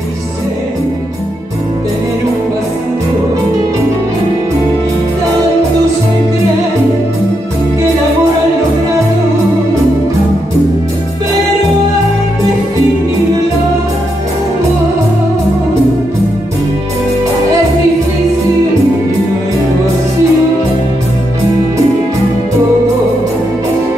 Feliz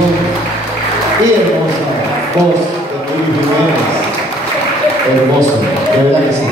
y hermosa voz de Luis Jiménez. Hermoso, de verdad que sí.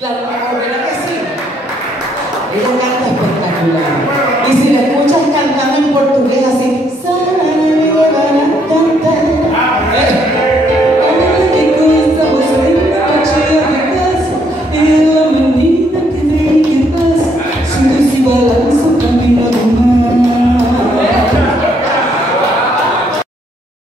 La ¿verdad que sí? Ella canta espectacular. Y si la escuchas cantando en portugués así,